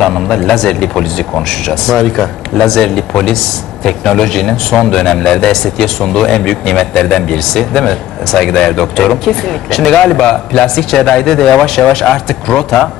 Hanım'da lazer lipolizi konuşacağız. Harika. Lazer lipoliz teknolojinin son dönemlerde estetiğe sunduğu en büyük nimetlerden birisi. Değil mi saygıdeğer doktorum? Kesinlikle. Şimdi galiba plastik cerrahide de yavaş yavaş artık rota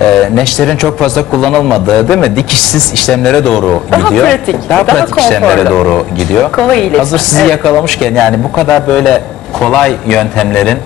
e, neşterin çok fazla kullanılmadığı değil mi? Dikişsiz işlemlere doğru Daha gidiyor. pratik, Daha, daha pratik işlemlere konforlu. doğru gidiyor. Kolay iyileşme, Hazır sizi evet. yakalamışken yani bu kadar böyle kolay yöntemlerin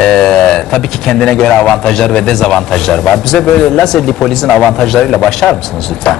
e, tabii ki kendine göre avantajlar ve dezavantajları var. Bize böyle lazer lipolizin avantajlarıyla başlar mısınız lütfen?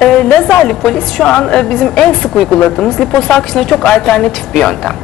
E, lazer lipoliz şu an e, bizim en sık uyguladığımız liposuction'a çok alternatif bir yöntem.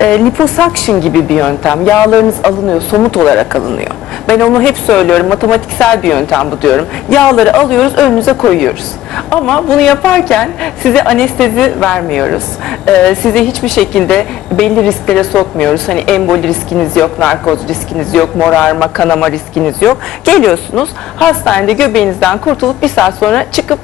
E, liposuction gibi bir yöntem. Yağlarınız alınıyor, somut olarak alınıyor. Ben onu hep söylüyorum, matematiksel bir yöntem bu diyorum. Yağları alıyoruz, önünüze koyuyoruz. Ama bunu yaparken size anestezi vermiyoruz. E, size hiçbir şekilde belli risklere sokmuyoruz. Hani emboli riskiniz yok, narkoz riskiniz yok, morarma, kanama riskiniz yok. Geliyorsunuz, hastanede göbeğinizden kurtulup bir saat sonra çıkıp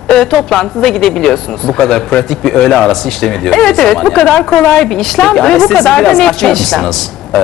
e, toplantınıza gidebiliyorsunuz. Bu kadar pratik bir öğle arası işlemi diyoruz. Evet evet bu yani. kadar kolay bir işlem Peki ve bu kadar da biraz açar mısınız? Ee,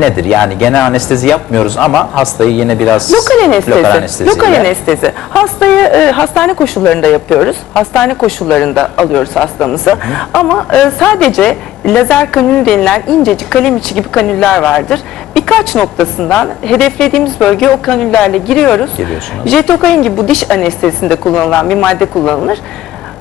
nedir? Yani genel anestezi yapmıyoruz ama hastayı yine biraz Lokal anestezi. lokal Lokal anesteziyle- anestezi. Hastayı e, hastane koşullarında yapıyoruz. Hastane koşullarında alıyoruz hastamızı. Ama e, sadece lazer kanülü denilen incecik kalem içi gibi kanüller vardır. Birkaç noktasından hedeflediğimiz bölgeye o kanüllerle giriyoruz. Giriyorsunuz. Jetokain gibi bu diş anestezisinde kullanılan bir madde kullanılır.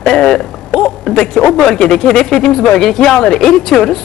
E, oradaki o bölgedeki hedeflediğimiz bölgedeki yağları eritiyoruz.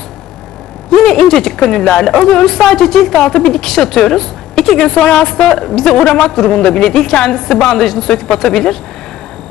Yine incecik kanüllerle alıyoruz. Sadece cilt altı bir dikiş atıyoruz. İki gün sonra hasta bize uğramak durumunda bile değil. Kendisi bandajını söküp atabilir.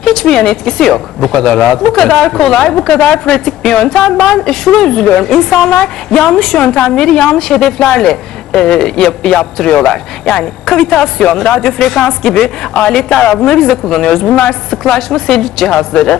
Hiçbir yan etkisi yok. Bu kadar rahat. Bu kadar kolay, bu kadar pratik bir yöntem. Ben şuna üzülüyorum. İnsanlar yanlış yöntemleri yanlış hedeflerle e, yap- yaptırıyorlar. Yani kavitasyon, radyo frekans gibi aletler var. Bunları biz de kullanıyoruz. Bunlar sıklaşma selülit cihazları.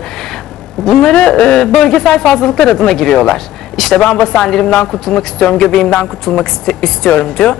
Bunları e, bölgesel fazlalıklar adına giriyorlar. İşte ben basenlerimden kurtulmak istiyorum, göbeğimden kurtulmak iste- istiyorum diyor.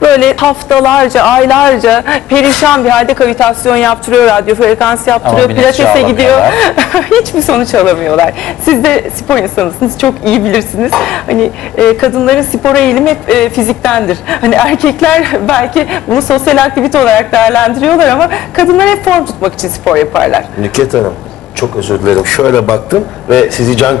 Böyle haftalarca, aylarca perişan bir halde kavitasyon yaptırıyor, radyo frekans yaptırıyor, pilatese gidiyor. Hiçbir sonuç alamıyorlar. Siz de spor insanısınız, çok iyi bilirsiniz. Hani e, kadınların spora eğilimi hep e, fiziktendir. Hani erkekler belki bunu sosyal aktivite olarak değerlendiriyorlar ama kadınlar hep form tutmak için spor yaparlar. Nüket Hanım çok özür dilerim. Şöyle baktım ve sizi can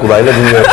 kulağıyla dinliyorum.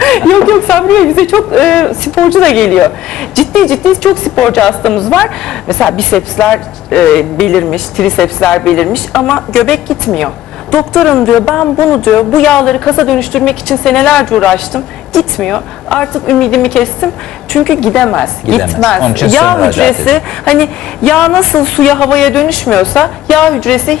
yok yok Sabri Bey bize çok e, sporcu da geliyor. Ciddi ciddi çok sporcu hastamız var. Mesela bisepsler e, belirmiş, trisepsler belirmiş ama göbek gitmiyor. Doktor hanım diyor ben bunu diyor bu yağları kasa dönüştürmek için senelerce uğraştım. Gitmiyor. Artık ümidimi kestim. Çünkü gidemez. Gidemez. Gitmez. Onun için size Yağ hücresi ediyor. hani yağ nasıl suya havaya dönüşmüyorsa yağ hücresi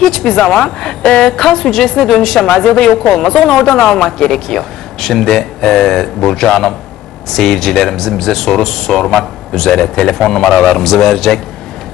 hiçbir zaman e, kas hücresine dönüşemez ya da yok olmaz. Onu oradan almak gerekiyor. Şimdi e, Burcu Hanım seyircilerimizin bize soru sormak üzere telefon numaralarımızı verecek.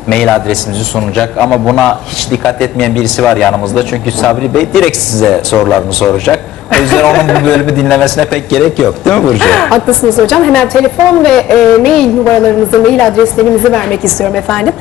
Mail adresimizi sunacak ama buna hiç dikkat etmeyen birisi var yanımızda. Çünkü Sabri Bey direkt size sorularını soracak. O yüzden onun bu bölümü dinlemesine pek gerek yok. Değil mi Burcu? Haklısınız hocam. Hemen telefon ve e, mail numaralarımızı, mail adreslerimizi vermek istiyorum efendim.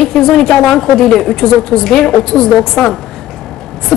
0212 alan kodu ile 331 3090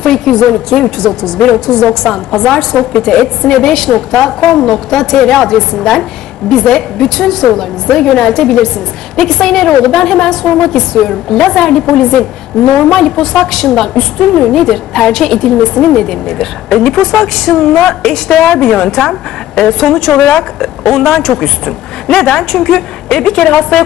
0212 331 3090 pazar sohbeti et sine5.com.tr adresinden bize bütün sorularınızı yöneltebilirsiniz. Peki Sayın Eroğlu ben hemen sormak istiyorum. Lazer lipolizin normal liposuction'dan üstünlüğü nedir? Tercih edilmesinin nedeni nedir? E, Liposuction'la eşdeğer bir yöntem. E, Sonuç olarak ondan çok üstün. Neden? Çünkü e, bir kere hastaya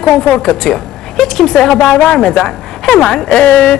konfor katıyor. Hiç kimseye haber vermeden hemen e,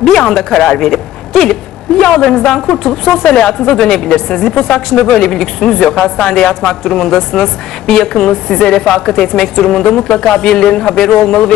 bir anda karar verip gelip yağlarınızdan kurtulup sosyal hayatınıza dönebilirsiniz. Liposuction'da böyle bir lüksünüz yok. Hastanede yatmak durumundasınız. Bir yakınınız size refakat etmek durumunda. Mutlaka birilerinin haberi olmalı. ve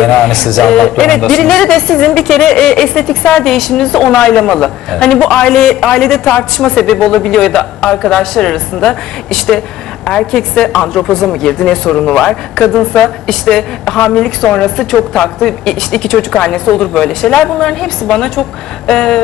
e, Evet birileri de sizin bir kere e, estetiksel değişiminizi onaylamalı. Hani bu aile ailede tartışma sebebi olabiliyor ya da arkadaşlar arasında işte erkekse andropoza mı girdi ne sorunu var? Kadınsa işte hamilelik sonrası çok taktı işte iki çocuk annesi olur böyle şeyler. Bunların hepsi bana çok e,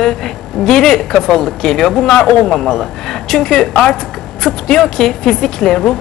geri kafalılık geliyor. Bunlar olmamalı. Çünkü artık tıp diyor ki fizikle ruh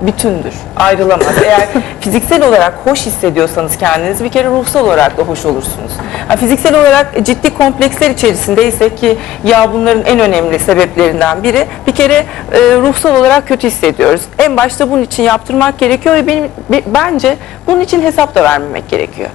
bütündür, ayrılamaz. Eğer fiziksel olarak hoş hissediyorsanız kendinizi bir kere ruhsal olarak da hoş olursunuz. Ha, fiziksel olarak ciddi kompleksler içerisindeyse ki yağ bunların en önemli sebeplerinden biri bir kere e, ruhsal olarak kötü hissediyoruz. En başta bunun için yaptırmak gerekiyor ve benim be- bence bunun için hesap da vermemek gerekiyor.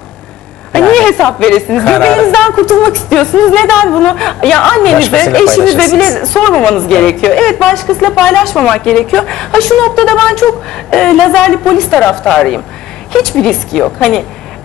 Ha, Yani. niye hesap veresiniz? Karar. Göbeğinizden kurtulmak istiyorsunuz. Neden bunu? Ya annenize, eşinize bile sormamanız gerekiyor. Evet başkasıyla paylaşmamak gerekiyor. Ha şu noktada ben çok e, lazerli polis taraftarıyım. Hiçbir riski yok. Hani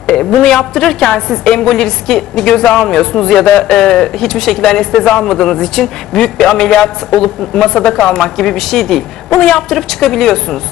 e, bunu yaptırırken siz emboli riski göze almıyorsunuz ya da e, hiçbir şekilde anestezi almadığınız için büyük bir ameliyat olup masada kalmak gibi bir şey değil. Bunu yaptırıp çıkabiliyorsunuz.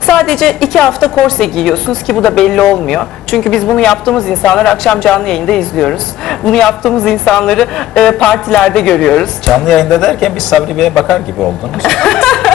Sadece iki hafta korse giyiyorsunuz ki bu da belli olmuyor. Çünkü biz bunu yaptığımız insanları akşam canlı yayında izliyoruz. Bunu yaptığımız insanları e, partilerde görüyoruz. Canlı yayında derken biz Sabri Bey'e bakar gibi oldunuz.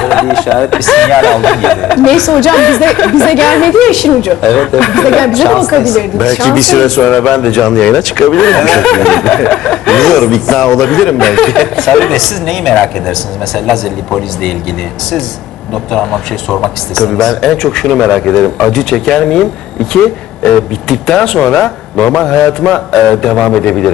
Böyle bir işaret, bir sinyal aldım gibi. Neyse hocam bize bize gelmedi ya işin ucu. Evet, evet. Bize gel bize de Şanslıyız. bakabilirdik. Belki bir Şanslıyız. süre sonra ben de canlı yayına çıkabilirim bu şekilde. Bilmiyorum ikna olabilirim belki. Sabri Bey siz neyi merak edersiniz? Mesela lazerli polizle ilgili. Siz doktor hanıma bir şey sormak isteseniz. Tabii ben en çok şunu merak ederim. Acı çeker miyim? İki, e, bittikten sonra normal hayatıma e, devam edebilir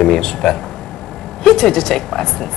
miyim? Süper. Hiç acı çekmezsiniz.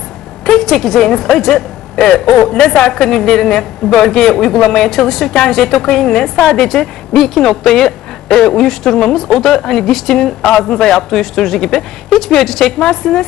Tek çekeceğiniz acı e, o lazer kanüllerini bölgeye uygulamaya çalışırken jetokainle sadece bir iki noktayı e, uyuşturmamız. O da hani dişçinin ağzınıza yaptığı uyuşturucu gibi. Hiçbir acı çekmezsiniz.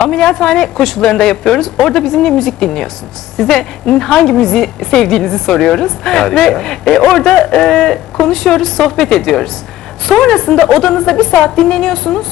Ameliyathane koşullarında yapıyoruz. Orada bizimle müzik dinliyorsunuz. Size hangi müziği sevdiğinizi soruyoruz. Harika. Ve e, orada e, konuşuyoruz, sohbet ediyoruz. Sonrasında odanızda bir saat dinleniyorsunuz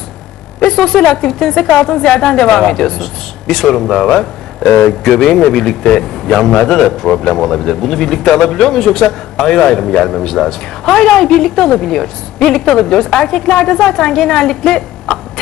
ve sosyal aktivitenize kaldığınız yerden devam, Devam ediyorsunuz. Bir sorum daha var. E, göbeğimle birlikte yanlarda da problem olabilir. Bunu birlikte alabiliyor muyuz yoksa ayrı ayrı mı gelmemiz lazım? Hayır hayır birlikte alabiliyoruz. Birlikte alabiliyoruz. Erkeklerde zaten genellikle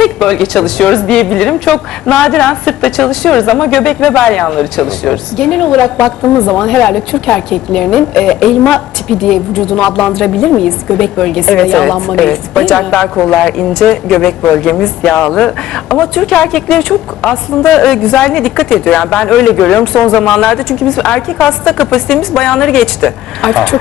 tek bölge çalışıyoruz diyebilirim. Çok nadiren sırtta çalışıyoruz ama göbek ve bel yanları çalışıyoruz. Genel olarak baktığımız zaman herhalde Türk erkeklerinin e, elma tipi diye vücudunu adlandırabilir miyiz? Göbek bölgesinde Evet evet, yağlanma evet. belirtisi değil mi? Bacaklar, kollar ince, göbek bölgemiz yağlı. Ama Türk erkekleri çok aslında e, güzelliğine dikkat ediyor. Yani ben öyle görüyorum son zamanlarda. Çünkü bizim erkek hasta kapasitemiz bayanları geçti. Artık çok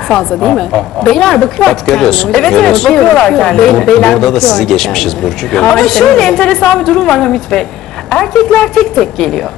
fazla değil mi? ah, ah. Beyler bakıyor Bak, artık kendine görüyorsun. hocam. Evet, evet, Bakıyor, bakıyorlar kendine. Beyler Burada da sizi geçmişiz kendine. Burcu. Ama görüyorsun. Şöyle enteresan bir durum var Hamit Bey. Erkekler tek tek geliyor.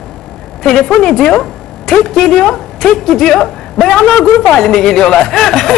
Telefon ediyor, tek geliyor, tek gidiyor. Bayanlar grup halinde geliyorlar.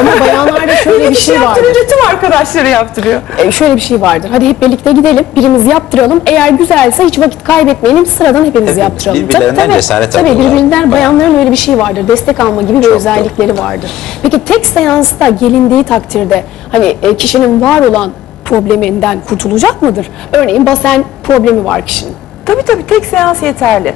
Ama bayanlarda şöyle bir şey vardır. yaptırınca tüm arkadaşları yaptırıyor. E, şöyle bir şey vardır. Hadi hep birlikte gidelim. Birimiz yaptıralım. Eğer güzelse hiç vakit kaybetmeyelim. Sıradan hepimiz yaptıralım. birbirlerinden cesaret tabii, birbirinden bayanların öyle bir şey vardır. Destek alma gibi bir Çok özellikleri vardır. Peki tek seansta gelindiği takdirde hani e, kişinin var olan probleminden kurtulacak mıdır? Örneğin basen problemi var kişinin. Tabii tabii tek seans yeterli.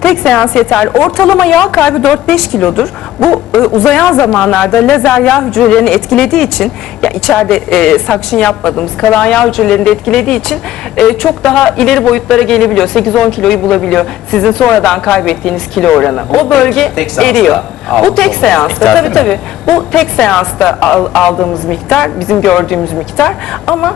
Tek seans yeterli. Ortalama yağ kaybı 4-5 kilodur. Bu e, uzayan zamanlarda lazer yağ hücrelerini etkilediği için ya içeride e, sakşın yapmadığımız kalan yağ hücrelerini de etkilediği için e, çok daha ileri boyutlara gelebiliyor. 8-10 kiloyu bulabiliyor. Sizin sonradan kaybettiğiniz kilo oranı. Bu o tek- bölge tek seansta eriyor. Bu tek seansta tabii tabii. Bu tek seansta al- aldığımız miktar, bizim gördüğümüz miktar ama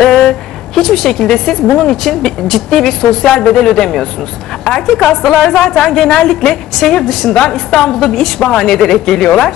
e, hiçbir şekilde siz bunun için bir- ciddi bir sosyal bedel ödemiyorsunuz. Erkek hastalar zaten genellikle şehir dışından İstanbul'da bir iş bahane ederek geliyorlar.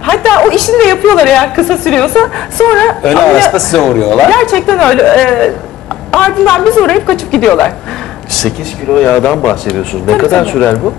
Hatta o işini de yapıyorlar eğer kısa sürüyorsa. Sonra Öyle arasında size uğruyorlar. Gerçekten öyle. E, ardından biz uğrayıp kaçıp gidiyorlar. 8 kilo yağdan bahsediyorsunuz. Ne Tabii, kadar tabii. sürer bu?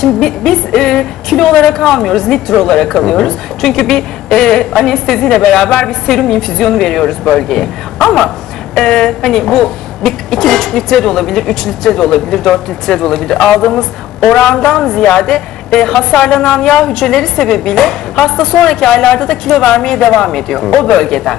Şimdi bi- biz e, kilo olarak almıyoruz, litre olarak alıyoruz. Çünkü bir e, anesteziyle beraber bir serum infüzyonu veriyoruz bölgeye. Ama e, hani bu bir, iki buçuk litre de olabilir, üç litre de olabilir, dört litre de olabilir. Aldığımız orandan ziyade e, hasarlanan yağ hücreleri sebebiyle hasta sonraki aylarda da kilo vermeye devam ediyor o bölgeden.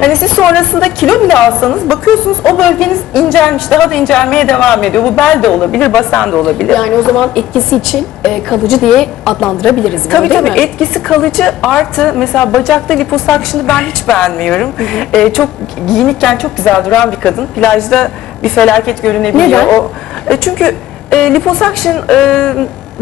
Hani siz sonrasında kilo bile alsanız bakıyorsunuz o bölgeniz incelmiş, daha da incelmeye devam ediyor. Bu bel de olabilir, basen de olabilir. Yani o zaman etkisi için e, kalıcı diye adlandırabiliriz. bunu, Tabii tabii mi? etkisi kalıcı artı mesela bacakta liposakşını ben hiç beğenmiyorum. Ee, çok giyinikken çok güzel duran bir kadın plajda bir felaket görünebiliyor. Neden? O e, çünkü e, liposakşın e,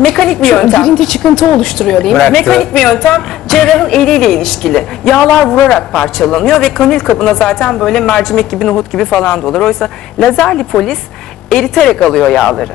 mekanik bir Çok yöntem. girinti çıkıntı oluşturuyor değil mi? Bırak. Mekanik bir yöntem cerrahın eliyle ilişkili. Yağlar vurarak parçalanıyor ve kanül kabına zaten böyle mercimek gibi, nohut gibi falan dolar. Oysa lazer lipolis eriterek alıyor yağları.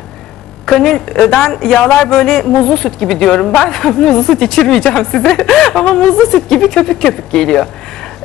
Kanülden yağlar böyle muzlu süt gibi diyorum ben. muzlu süt içirmeyeceğim size ama muzlu süt gibi köpük köpük geliyor.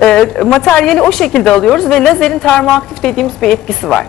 Ee, materyali o şekilde alıyoruz ve lazerin termoaktif dediğimiz bir etkisi var.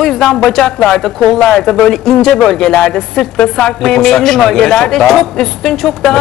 O yüzden bacaklarda, kollarda, böyle ince bölgelerde, sırtta, sarkmaya meyilli bölgelerde çok çok üstün, çok daha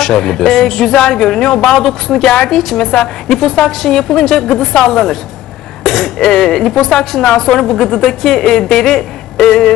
e, güzel görünüyor. O bağ dokusunu gerdiği için mesela liposuction yapılınca gıdı sallanır. e, liposuction'dan sonra bu gıdıdaki e, deri e,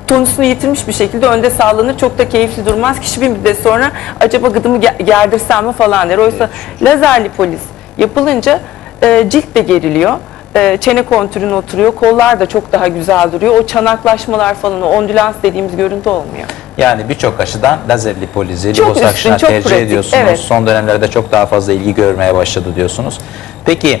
tonusunu yitirmiş bir şekilde önde sağlanır. Çok da keyifli durmaz. Kişi bir müddet sonra acaba gıdımı ge- gerdirsem mi falan der. Oysa lazer lipoliz yapılınca e, cilt de geriliyor. E, çene kontürün oturuyor. Kollar da çok daha güzel duruyor. O çanaklaşmalar falan, o ondülans dediğimiz görüntü olmuyor. Yani birçok açıdan lazer lipolizi, Çok liposakşına üstün, çok tercih pratik, ediyorsunuz. evet. Son dönemlerde çok daha fazla ilgi görmeye başladı diyorsunuz. Peki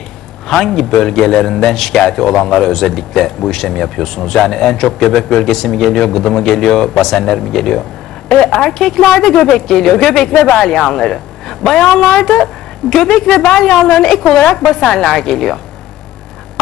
hangi bölgelerinden şikayeti olanlara özellikle bu işlemi yapıyorsunuz? Yani en çok göbek bölgesi mi geliyor, gıdı mı geliyor, basenler mi geliyor? E, erkeklerde göbek geliyor. Göbek, ve bel yanları. Bayanlarda göbek ve bel yanlarına ek olarak basenler geliyor.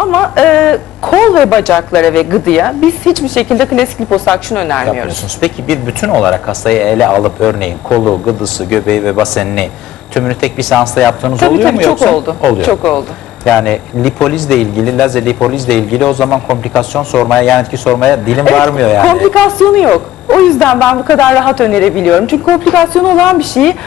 Ama e, kol ve bacaklara ve gıdıya biz hiçbir şekilde klasik liposakşın önermiyoruz. yapıyorsunuz. Peki bir bütün olarak hastayı ele alıp örneğin kolu, gıdısı, göbeği ve basenini tümünü tek bir seansta yaptığınız Tabii oluyor tabii mu çok yoksa? oldu. Oluyor. Çok oldu. Yani lipolizle ilgili, lazer lipolizle ilgili o zaman komplikasyon sormaya, yan etki sormaya dilim varmıyor yani. Komplikasyonu yok. O yüzden ben bu kadar rahat önerebiliyorum. Çünkü komplikasyonu olan bir şeyi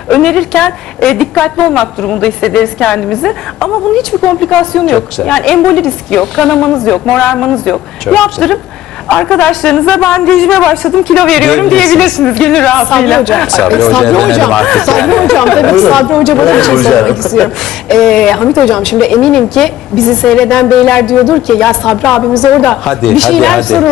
önerirken e, dikkatli olmak durumunda hissederiz kendimizi. Ama bunun hiçbir komplikasyonu yok. güzel. Yani emboli riski yok, kanamanız yok, morarmanız yok. Çok Yaptırıp arkadaşlarınıza ben rejime başladım, kilo veriyorum Diyebilirsiniz. diyebilirsiniz gönül Sabri rahatlığıyla. Hocam. Sabri Hoca'ya dönelim Hocam. artık Sabri yani. Hocam tabii. Sabri Hocama da bir şey Hanım. istiyorum. Ee, Hamit Hocam şimdi eminim ki bizi seyreden beyler diyordur ki ya Sabri abimiz orada Hadi, bir hadi, şeyler hadi. sorun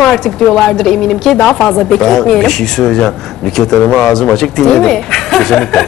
artık diyorlardır eminim ki daha fazla Ben bekletmeyelim. bir şey söyleyeceğim. Nüket Hanım'ı ağzım açık dinledim. mi? Kesinlikle.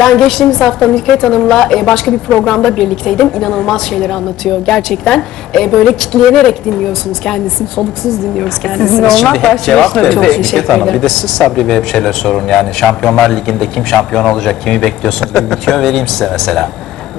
Ben geçtiğimiz hafta Nükhet Hanım'la e, başka bir programda birlikteydim. İnanılmaz şeyler anlatıyor. Gerçekten e, böyle kitlenerek dinliyorsunuz kendisini. Soluksuz dinliyoruz kendisini. Olmak Şimdi hep cevap şey. Teşekkür Nükhet Hanım. Bir de siz Sabri Bey'e bir şeyler sorun. Yani Şampiyonlar Ligi'nde kim şampiyon olacak, kimi bekliyorsunuz bir tüyo vereyim size mesela.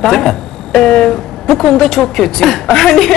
Ben, Değil mi? e, bu konuda çok kötüyüm. Hani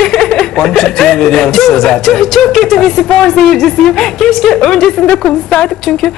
Onun için tüyo veriyorum size zaten. çok, çok kötü bir spor seyircisiyim. Keşke öncesinde konuşsaydık çünkü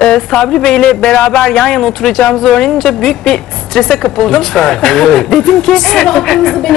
e, Sabri Bey ile beraber yan yana oturacağımızı öğrenince büyük bir strese kapıldım. Lütfen. Evet. Dedim ki Sonra hakkınızı ben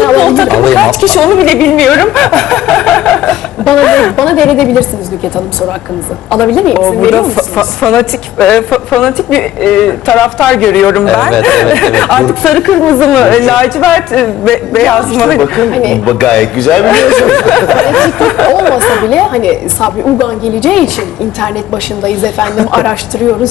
futbol alayım. takımı Alayım, kaç kişi onu bile bilmiyorum. Bana, de- bana devredebilirsiniz Nükhet Hanım soru hakkınızı. Alabilir miyim? O Sizin burada veriyor fa- fanatik e, fa- fanatik bir e, taraftar görüyorum ben. Evet, evet, evet. Artık sarı kırmızı mı, e, lacivert, e, be- beyaz mı? İşte bakın Hani- gayet güzel biliyorsunuz. Fanatiklik olmasa bile hani Sabri Ugan geleceği için internet başındayız efendim araştırıyoruz,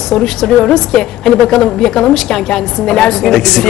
soruşturuyoruz ki hani bakalım yakalamışken kendisini neler söyleyecek Eksik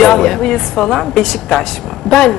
falan. Beşiktaş mı? Ben mi?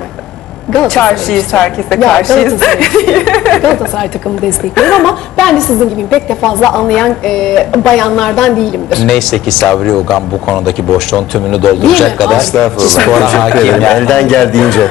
Çarşıyız, herkese karşıyız. Galatasaray, Galatasaray takımı destekliyorum ama ben de sizin gibi pek de fazla anlayan e, bayanlardan değilimdir. Neyse ki Sabri Ugan bu konudaki boşluğun tümünü dolduracak kadar Estağfurullah. hakim yani. Elden geldiğince.